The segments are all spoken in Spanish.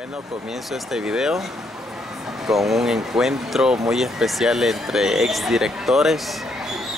Bueno, comienzo este video con un encuentro muy especial entre exdirectores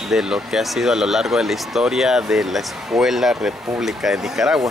de lo que ha sido a lo largo de la historia de la Escuela República de Nicaragua.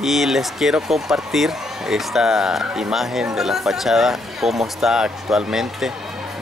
Y les quiero compartir esta imagen de la fachada, cómo está actualmente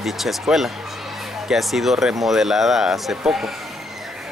dicha escuela, que ha sido remodelada hace poco.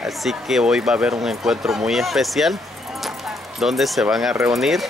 Así que hoy va a haber un encuentro muy especial donde se van a reunir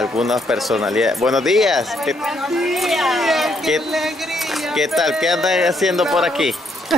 algunas personalidades. Buenos días. ¿Qué, Buenos días. qué- alegría. qué tal? ¿Qué andan haciendo por aquí?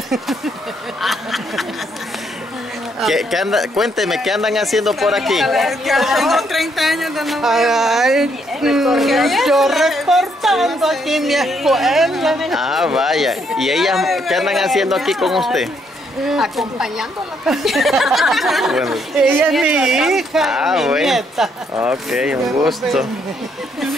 ¿Qué, qué anda- cuénteme, ¿qué andan haciendo por aquí? Tengo 30 años de novia. Ay, mm, yo reportando aquí en mi escuela. Ah, vaya. ¿Y ellas qué andan haciendo aquí con usted? acompañándola. Bueno, Ella es mi hija, ah, mi bueno. nieta. Ok, un gusto.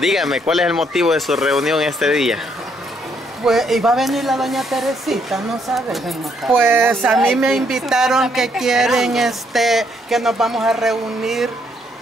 Dígame, ¿cuál es el motivo de su reunión este día? Pues iba a venir la doña Teresita, ¿no sabes? Pues a mí me invitaron que quieren este que nos vamos a reunir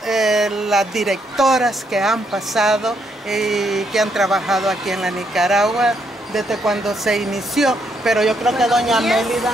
eh, las directoras que han pasado y que han trabajado aquí en la Nicaragua desde cuando se inició, pero yo creo que doña Mélida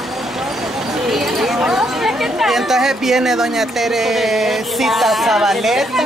y entonces viene doña Teresita Zabaleta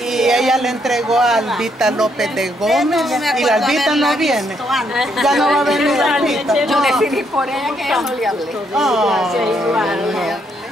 y ella le entregó a Albita López de Gómez y la Albita no viene. Ya no va a venir Albita. Yo decidí por ella que yo no le hablé.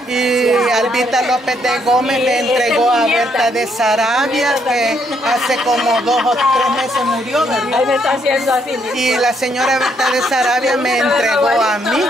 Y Albita López de Gómez le entregó a Berta de Sarabia, que hace como dos o tres meses murió, ¿verdad? Y la señora Berta de Sarabia me entregó a mí.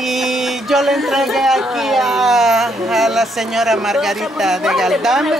Y yo le entregué aquí a, a la señora Margarita de Galdame.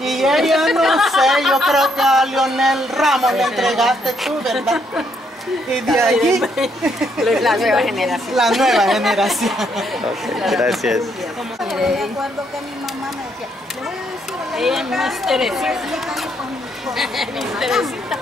Y ella no sé, yo creo que a Leonel Ramos le entregaste tú, ¿verdad? Y de allí, La nueva generación. la nueva generación. Ok, gracias. Me acuerdo que mi mamá me decía, le voy a decir a la Ella es Teresita. Miss Teresita.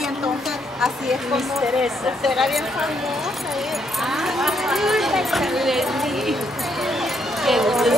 Y entonces, así es como Miss Teresa. será bien famosa ella. Qué gusto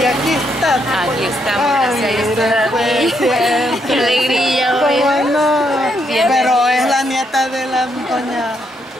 Y aquí está. Aquí estamos, Ay, gracias Qué alegría, ¿Cómo no? Pero es la nieta de la doña.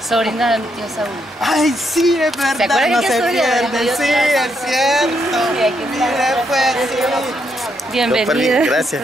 Sobrina de mi tío Saúl. Ay, sí, es verdad, acuerdan no que se pierde, sí, es cierto. Sí, aquí está. Mire, pues, sí. Bienvenida. Gracias.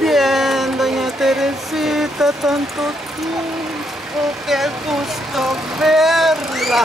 Bien, doña Teresita, tanto tiempo, qué gusto verla.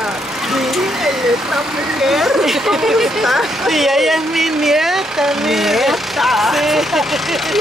Mire, esta mujer, ¿cómo está? Y ella es mi nieta, nieta. Sí.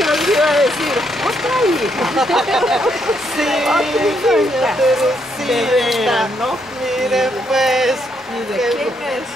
Yo le iba a decir, otra hija. Sí, doña Teresita. ¿no? Mire, pues,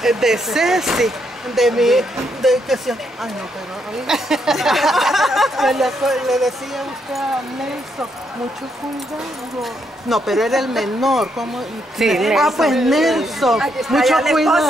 qué- de Ceci. De mi, de que si, ay no, pero le, le, le decía usted a Nelson, mucho cuidado. No, pero era el menor, ¿cómo? Sí, Ah, pues Nelson, mucho cuidado.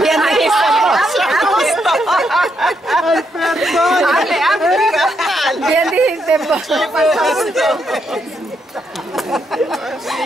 Bien dijiste Ay, perdón. Bien dijiste vos.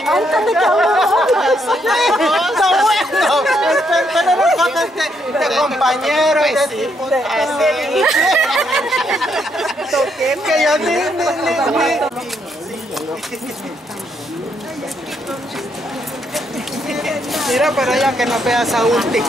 Que hablamos. Está bueno. Eran cosas de, compañeros, de diputados. Que yo ni, Mira, pero ella que no vea esa última.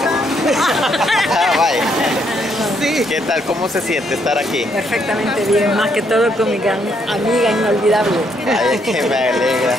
Ah, vaya. Sí. ¿Qué tal? ¿Cómo se siente estar aquí? Perfectamente bien, más que todo con mi gran amiga inolvidable. Ay, es que me alegra.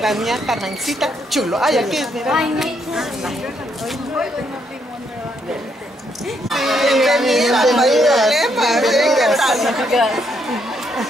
La niña Carmencita, chulo. Ay, aquí, mira. Bienvenidas,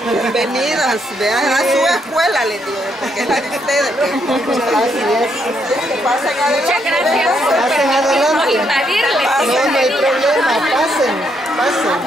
Bienvenidas, vean a su escuela, les digo, porque es la de ustedes. Pasen Muchas gracias por Pasen adelante. invadirles. No, no hay problema, pasen, pasen.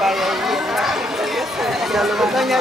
Vaya, ya lo doña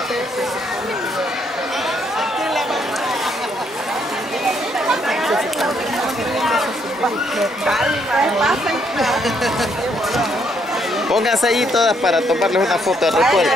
Pónganse ahí todas para tomarles una foto de recuerdo.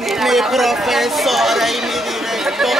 Mi profesora y mi director.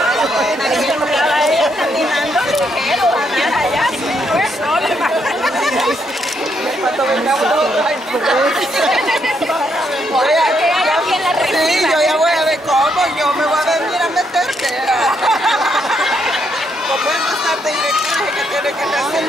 yo ya voy a ver cómo, yo me voy a venir a. Caminando ligero, de que tiene que hacer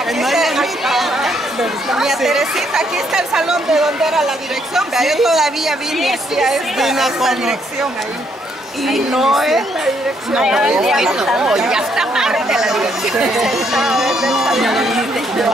Aquí está, Doña Teresita, aquí está el salón de donde era la dirección. Vea, yo todavía vine aquí a esta, a esta dirección ahí. Y no es la dirección. ya está mal de la dirección.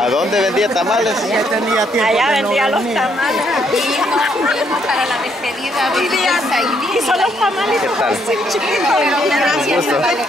¿A dónde vendía tamales? Ya tenía tiempo Allá no vendía los venía. tamales. Vino para la despedida de Elisa y Hizo los tamales. ¿Qué tal?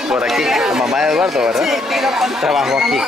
Por aquí, la mamá de Eduardo, ¿verdad? Trabajo aquí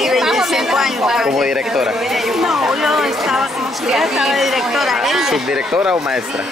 Y 25 años. como directora. No, yo estaba como ya estaba directora. Ella. ¿Subdirectora o maestra?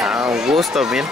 Ah, un gusto, bien.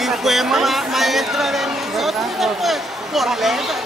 Y fue ma- maestra de nosotros después, por lejos.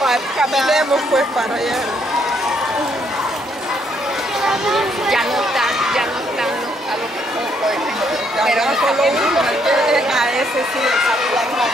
Va, Caminemos pues para allá. ya no están, ya no están los, a los Pero solo uno, a ese sí, pasen.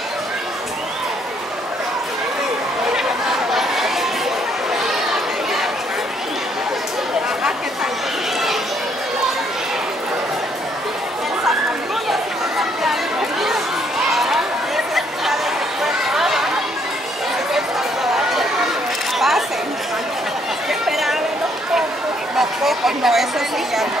Los cocos, no, eso sí ya no.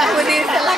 sacudirse la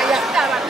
Allá estaban.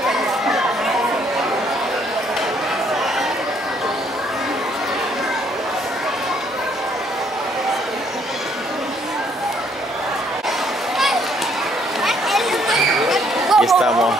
Aquí estamos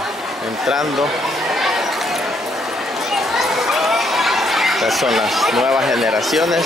Estas son las nuevas generaciones.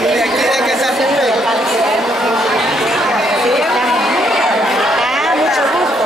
De aquí de que se hace Ah, mucho gusto.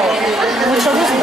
Mucho gusto.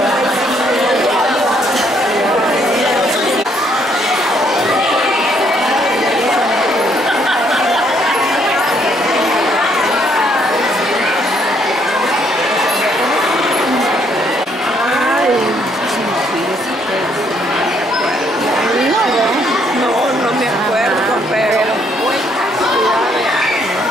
No, no me acuerdo, pero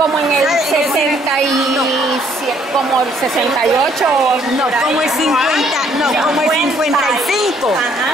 Como en el 60 y como el 68 No, como el 50, no, como el 55,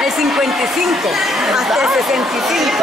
el 55, hasta el 65,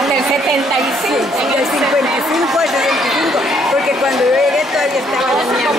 hasta el 75. del 55 al 65, porque cuando yo llegué todavía estaba la niña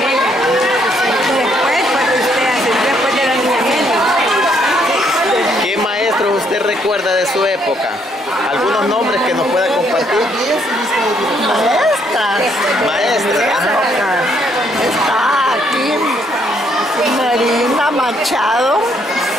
después, cuando usted ascendió después de la niña media. ¿Qué maestros usted recuerda de su época? ¿Algunos nombres que nos pueda compartir? Maestras. Maestras. ajá. Está aquí Marina Machado.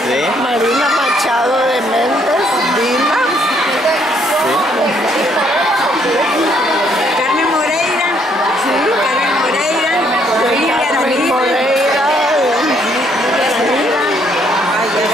¿Sí? Marina Machado de Méndez. Dina. Carmen Moreira, Carmen Moreira, Lilia Carmen Ramírez, Moreira.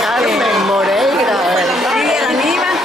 Carmen Moreira, ¿verdad? Lilia Ramírez,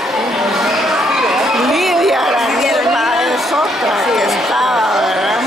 Lidia Aranima es otra que estaba, ¿verdad?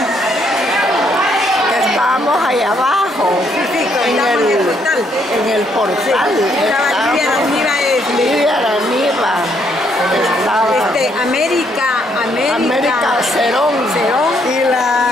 Que estábamos allá abajo, sí, en estamos en el el, portal. en el portal. estaba Lilia estábamos. Ramírez, es Lidia Aranima estaba este, América, América, América Cerón Cerón. y la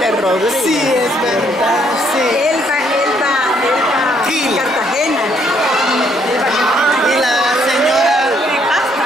de Rodríguez. Sí, es verdad, sí. Él va, él va, él va Gil. a Cartagena. Él va a Cartagena. Y la señora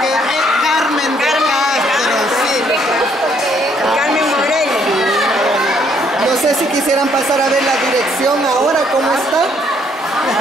que es Carmen de Castro, sí. Carmen Moreno. No sé si quisieran pasar a ver la dirección ahora, cómo está.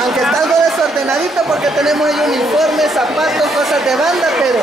Aunque está algo desordenadito porque tenemos ahí uniformes, zapatos, cosas de banda, pero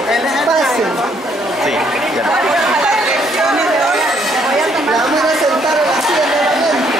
pasen. Sí, ya. La vamos a ir a sentar a la silla nuevamente.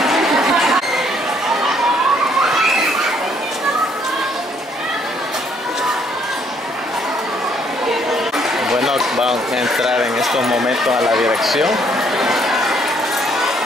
Vamos a entrar en estos momentos a la dirección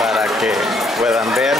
para que puedan ver.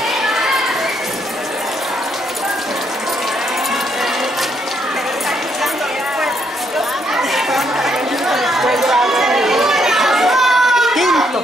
Quinto.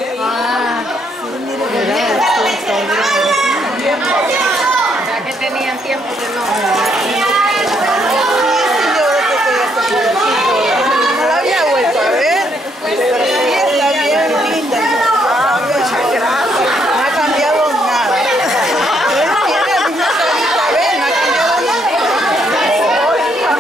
que tenían tiempo de. No la había vuelto a ver, pero sí está bien linda. Muchas gracias. No ha cambiado nada. Él tiene la misma carita, ¿ves? No ha cambiado nada.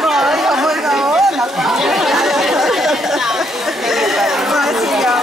Hola, hola, hola. Así ya.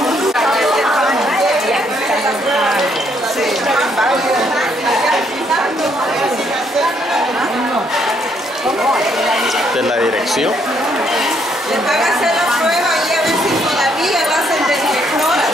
Esta es la dirección. Le van a hacer la prueba y a ver si todavía la hacen de directora.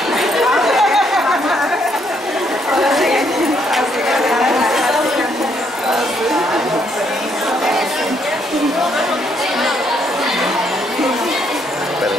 Pero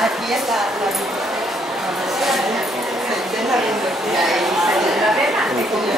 Aquí está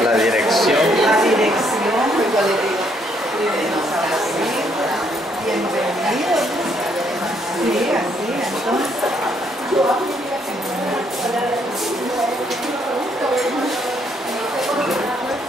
la dirección. la dirección, pues yo le digo, así, bienvenido. Sí, así, entonces.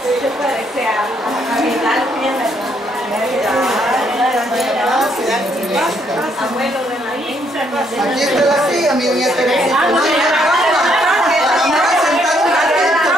¿Qué parece a Vidal Abuelo de la hija. Aquí está la silla, mi doña Teresita. No hay La vamos a sentar un ratito.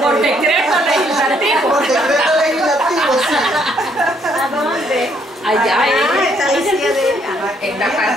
Por decreto legislativo. Por decreto legislativo, sí. Allá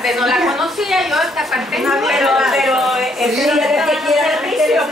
en parte no la conocía yo, esta parte no, pero, pero El día que quiera servicio.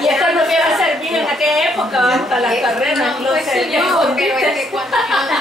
y esto no hubiera servido en aquella época hasta las carreras, no, pues sé, sí, no, pero es que cuando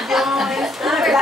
yo, yo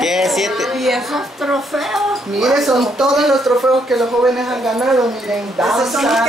¿Qué siete? y esos trofeos Mire, son todos los trofeos que los jóvenes han ganado. Miren, los danza,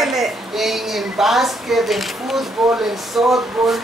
en, en básquet, en fútbol, en softball,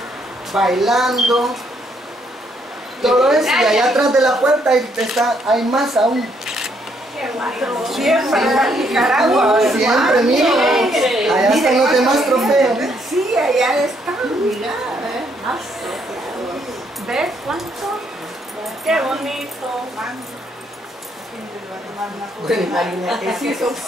bailando. Todo eso. Y allá atrás de la puerta ahí está, hay más aún. siempre Nicaragua. Siempre, miren. Allá están los demás trofeos. Sí, allá están, mira. ¿eh? ¿Ves cuánto? Qué bonito.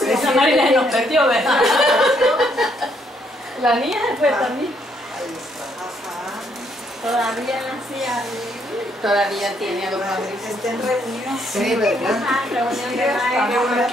Esa se nos perdió, ¿verdad? La niña se fue también. Todavía nacía. Todavía tiene a los padres. Estén reunidos. Sí, ¿verdad?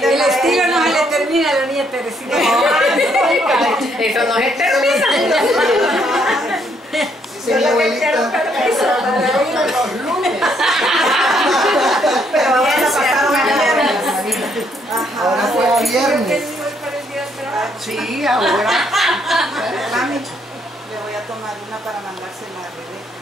El estilo no se le termina a la niña Teresita. Eso no se termina. Sí, mi abuelita. Pero ahora pasaron a viernes. Ahora fue a viernes. Sí, ahora. A tomar una para mandársela a Rebeca.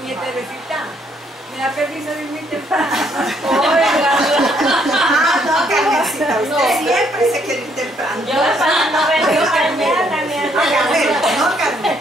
Niña Teresita, me da permiso de irme temprano. Ah, no, Carmencita, usted siempre se quiere ir temprano. Yo la no vengo Mañana, mi No, Carmen, no, Carmen.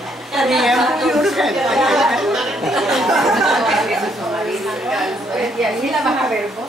Y allí la vas a ver vos.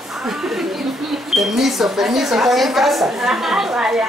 Permiso, permiso, están en casa. vaya.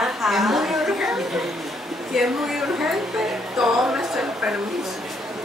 Si es muy urgente, tómese el permiso.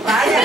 Vaya,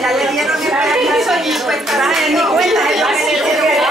Ya le dieron el permiso y cuenta. ni cuenta de lo que le tiene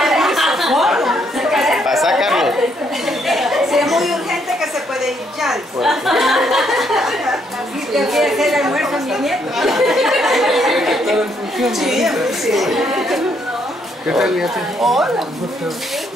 Pasa, Carlos. Si es muy urgente que se puede ir ya. Si usted quiere hacer el almuerzo, mi nieto. Sí, sí. ¿Qué tal, Yati? Hola.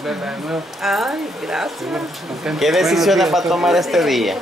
Verla de nuevo. Ay, gracias. ¿Qué decisiones va a tomar este día?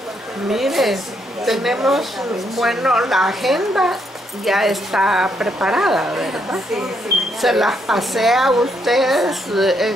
Mire, tenemos, bueno, la agenda ya está preparada, ¿verdad? Se las pasé a ustedes en,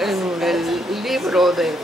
en el libro de,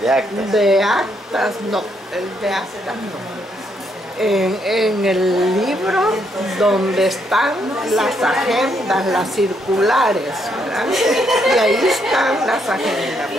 De actas. de actas, no, el de actas no. En, el libro donde están las agendas, las circulares. Y ahí están las agendas.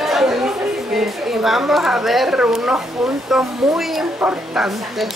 Y, vamos a ver unos puntos muy importantes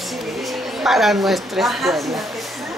para nuestra escuela.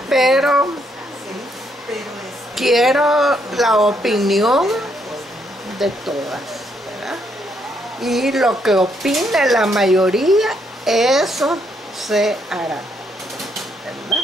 Pero quiero la opinión de todas. Y lo que opine la mayoría, eso se hará. ¿verdad?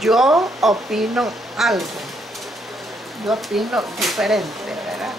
Yo opino algo. Yo opino diferente, ¿verdad?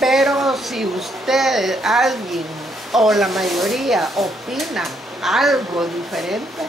Pero si usted, alguien o la mayoría opina algo diferente,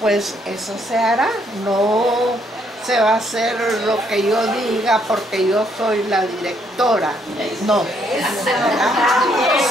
pues eso se hará. No se va a hacer lo que yo diga porque yo soy la directora. No. ¿verdad?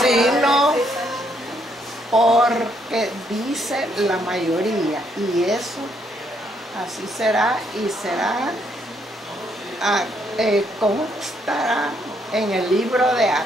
Sino porque dice la mayoría. Y eso así será y será, ah, eh, constará en el libro de actas.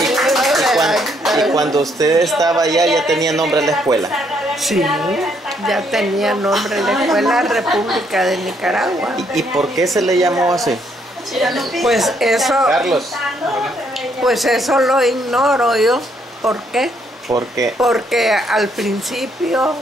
Y cuando, y cuando usted estaba allá ya tenía nombre en la escuela. Sí, ya tenía nombre la escuela República de Nicaragua. ¿Y, y por qué se le llamó así? Pues eso, Carlos, pues eso lo ignoro yo. ¿Por qué? porque Porque al principio,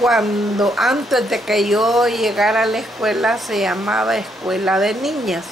cuando antes de que yo llegara a la escuela, se llamaba Escuela de Niñas,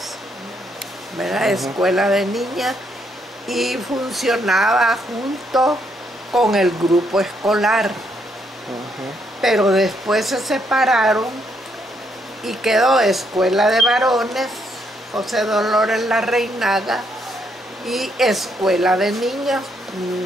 ¿verdad? Escuela de Niñas y funcionaba junto con el grupo escolar. Pero después se separaron y quedó Escuela de Varones, José Dolores La Reinaga y Escuela de Niños,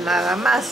nada más.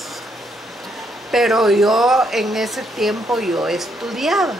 Pero yo en ese tiempo yo estudiaba,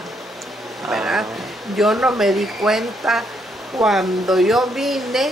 ¿verdad? Yo no me di cuenta cuando yo vine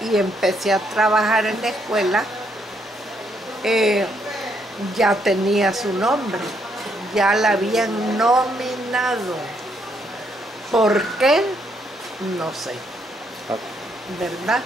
y empecé a trabajar en la escuela, eh, ya tenía su nombre, ya la habían nominado. ¿Por qué? No sé, ¿verdad?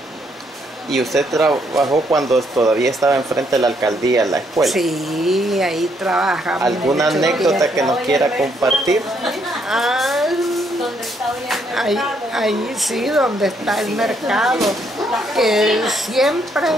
¿Y usted trabajó cuando todavía estaba enfrente de la alcaldía, la escuela? Sí, ahí trabajamos. ¿Alguna anécdota que nos quiera compartir? Ah, ahí, ahí sí, donde está el mercado, que siempre,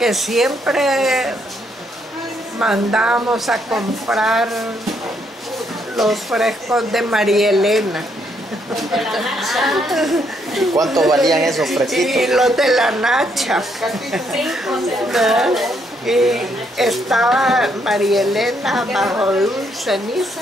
que siempre mandamos a comprar los frescos de María Elena. ¿Y cuánto valían esos Y fresquitos? los de la Nacha. Y estaba María Elena bajo un ceniza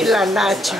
y la Nacha.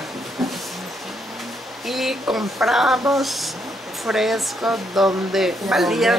Y comprábamos frescos donde valían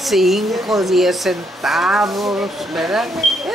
5, 10 centavos, ¿verdad?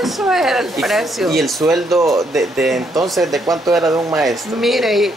Eso era el ¿Y- precio. ¿Y el sueldo de, de entonces de cuánto era de un maestro? Mire,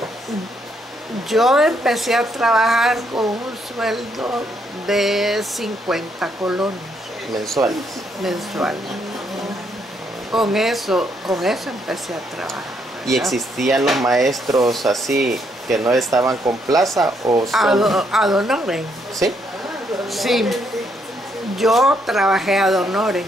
yo empecé a trabajar con un sueldo de 50 colones Mensuales. mensuales. Con eso, con eso empecé a trabajar. ¿Y existían los maestros así que no estaban con plaza o A, son... do- a. ¿Sí? Sí, yo trabajé a Donoren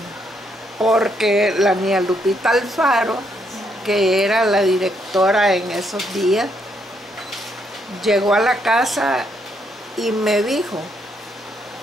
porque la niña Lupita Alfaro, que era la directora en esos días, llegó a la casa y me dijo,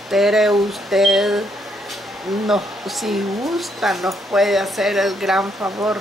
Tere, usted nos, si gusta nos puede hacer el gran favor.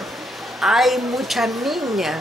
Hay mucha niña,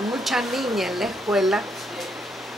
mucha niña en la escuela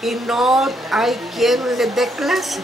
y no hay quien les dé clase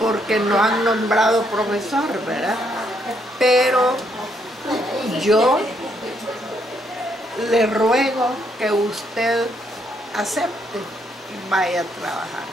porque no han nombrado profesor, ¿verdad? Pero yo le ruego que usted acepte y vaya a trabajar.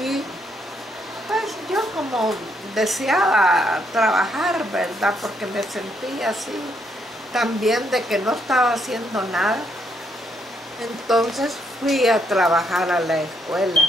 Y pues yo como deseaba trabajar, ¿verdad? Porque me sentía así también de que no estaba haciendo nada. Entonces fui a trabajar a la escuela.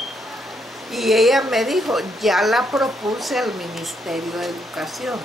Y ella me dijo, ya la propuse al Ministerio de Educación.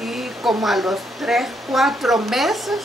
Y como a los tres, cuatro meses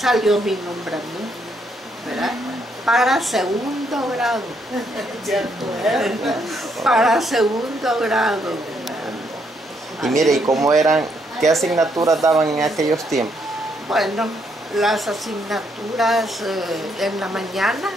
salió mi nombre a mí, ¿verdad? Para segundo grado. Para segundo grado. ¿verdad? Y mire, ¿y cómo eran, qué asignaturas daban en aquellos tiempos? Bueno, las asignaturas eh, en la mañana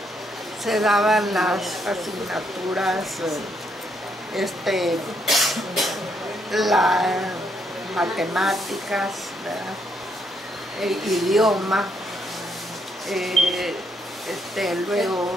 se daban las asignaturas, eh, este, la matemáticas, el idioma, eh, este, luego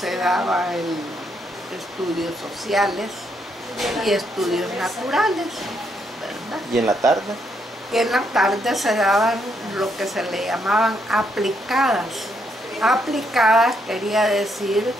se daba el estudios sociales y estudios naturales, ¿verdad? ¿Y en la tarde? En la tarde se daban lo que se le llamaban aplicadas. Aplicadas quería decir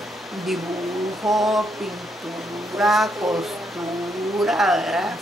dibujo, pintura, costura, ¿verdad?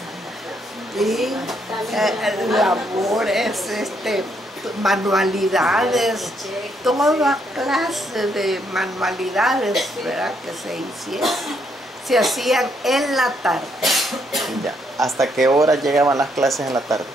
Y eh, labores, este, manualidades, toda clase de manualidades, ¿verdad? Que se hicieron, se hacían en la tarde. Ya. ¿Hasta qué hora llegaban las clases en la tarde?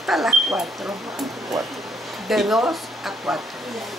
Hasta las 4, Cuatro. de 2 a 4.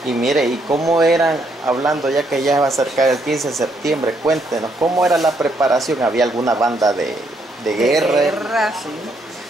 Y mire, ¿y cómo eran, hablando ya que ya va a acercar el 15 de septiembre, cuéntenos, ¿cómo era la preparación? ¿Había alguna banda de, de guerra? guerra, sí.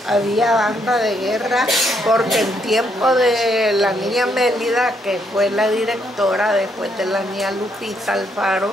Había banda de guerra porque en tiempo de la niña Mélida, que fue la directora después de la niña Lupita Alfaro,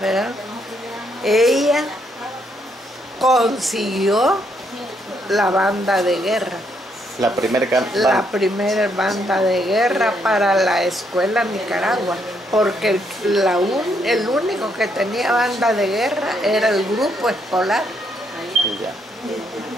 ¿verdad? Ella consiguió la banda de guerra. La primera la primera banda de guerra para la escuela Nicaragua, porque la un- el único que tenía banda de guerra era el grupo escolar.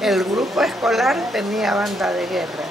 El grupo escolar tenía banda de guerra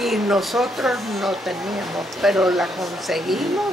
y nosotros no teníamos, pero la conseguimos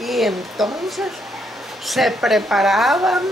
y entonces se preparaban,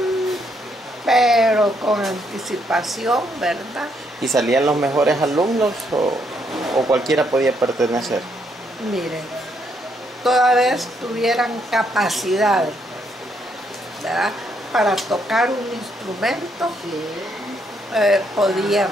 pero con anticipación, ¿verdad? ¿Y salían los mejores alumnos o, o cualquiera podía pertenecer? Miren, toda vez tuvieran capacidad ¿verdad? para tocar un instrumento, eh, podían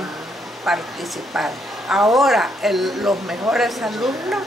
participar. Ahora el- los mejores alumnos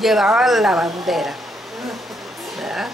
llevaban la bandera. ¿verdad?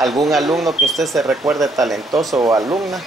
¿Algún alumno que usted se recuerde talentoso o alumna?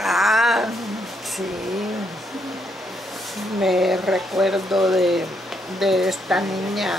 Ah, sí. Me recuerdo de, de esta niña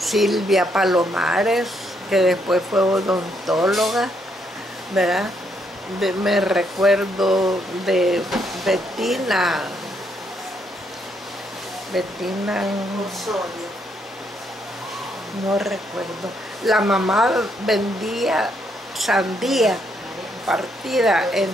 Silvia Palomares, que después fue odontóloga, ¿verdad? De- me recuerdo de Betina. Betina. No recuerdo. La mamá vendía sandía partida en,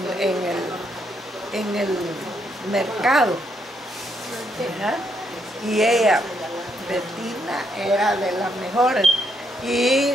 el mercado. ¿verdad? Y ella, Betina, era de las mejores. Y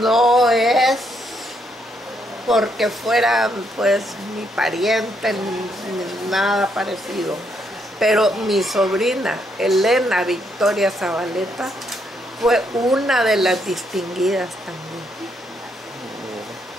no es porque fuera pues mi pariente ni, ni nada parecido. Pero mi sobrina, Elena Victoria Zabaleta, fue una de las distinguidas también.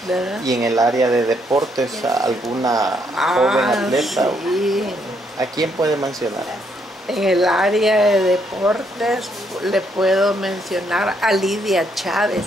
¿Verdad? ¿Y en el área de deportes alguna joven Ah, atleta? sí. ¿A quién puede mencionar? En el área de deportes le puedo mencionar a Lidia Chávez.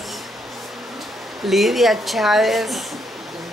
Lidia Chávez,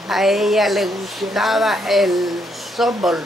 a ella le gustaba el softball.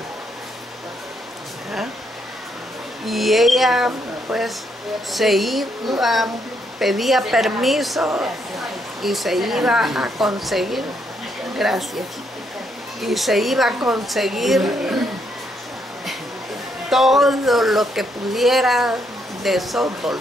¿verdad? Y ella pues se iba, pedía permiso y se iba a conseguir, gracias, y se iba a conseguir todo lo que pudiera de softball.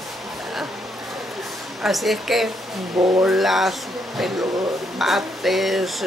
Así es que bolas, pelo- bates,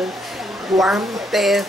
guantes,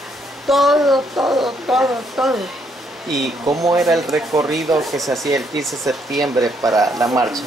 todo, todo, todo, todo. ¿Y cómo era el recorrido que se hacía el 15 de septiembre para la marcha?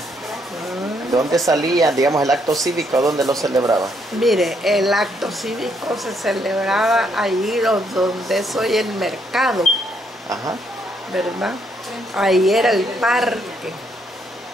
¿De dónde salía, digamos, el acto cívico? ¿Dónde lo celebraba? Mire, el acto cívico se celebraba ahí donde soy el mercado, Ajá. ¿verdad? Ahí era el parque,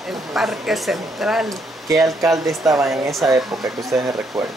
el parque central. ¿Qué alcalde estaba en esa época que ustedes recuerdan?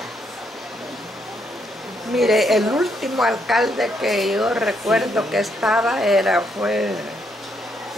Mire, el último alcalde que yo recuerdo que estaba era fue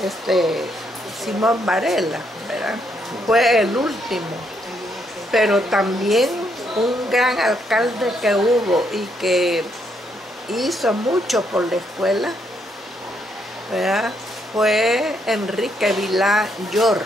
este Simón Varela, ¿verdad? Fue el último. Pero también un gran alcalde que hubo y que hizo mucho por la escuela, ¿verdad? Fue Enrique Vilá Yor.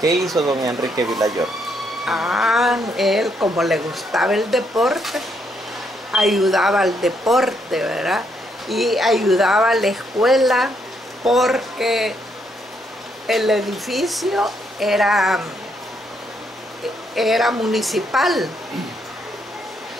¿Qué hizo don Enrique Villayor? Ah, él como le gustaba el deporte, ayudaba al deporte, ¿verdad? Y ayudaba a la escuela porque el edificio era, era municipal,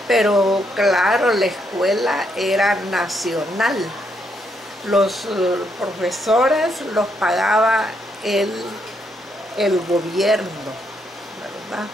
pero claro, la escuela era nacional. Los eh, profesores los pagaba el, el gobierno, ¿verdad?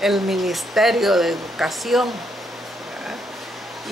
El Ministerio de Educación.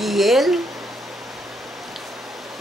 Y él,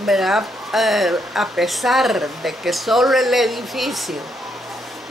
¿verdad? Eh, a pesar de que solo el edificio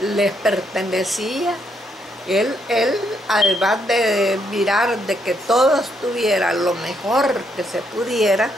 les pertenecía, él, él, además de mirar de que todo estuviera lo mejor que se pudiera,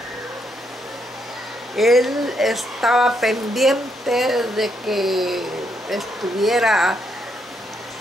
él estaba pendiente de que estuviera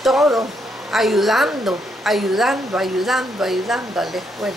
todo ayudando, ayudando, ayudando, ayudando a la escuela,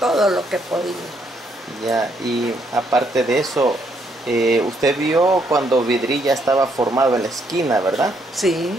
todo lo que podía. Ya, y aparte de eso, eh, usted vio cuando Vidrilla estaba formado en la esquina, ¿verdad? Sí,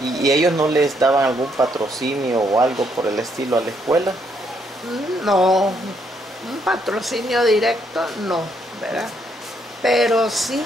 ¿Y, y ellos no les daban algún patrocinio o algo por el estilo a la escuela? no, un patrocinio directo no, ¿verdad? Pero sí,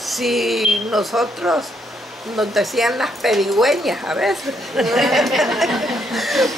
si nosotros nos decían las pedigüeñas a veces,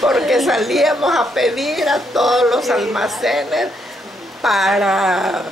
porque salíamos a pedir a todos los almacenes para,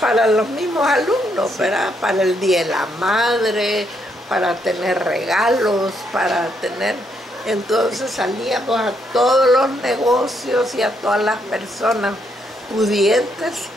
para, los mismos alumnos, ¿verdad? Para el Día de la Madre, para tener regalos, para tener... Entonces salíamos a todos los negocios y a todas las personas pudientes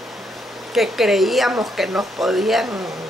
que creíamos que nos podían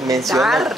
Menciona,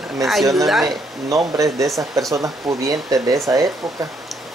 dar, nombres de esas personas pudientes de esa época.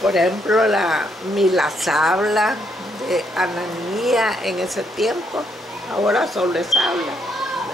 Por ejemplo, la Mila Sabla de Ananía en ese tiempo, ahora solo es Sabla.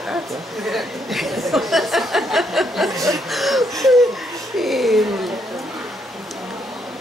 y,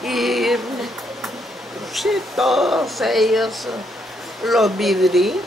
y sí, todos ellos, los vidrí,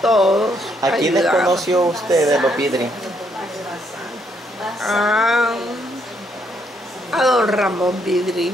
todos. ¿A quiénes conoció usted de los Vidri? a, a don Ramón Vidri,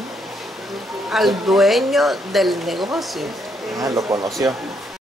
al dueño del negocio. Ah, lo conoció.